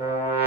you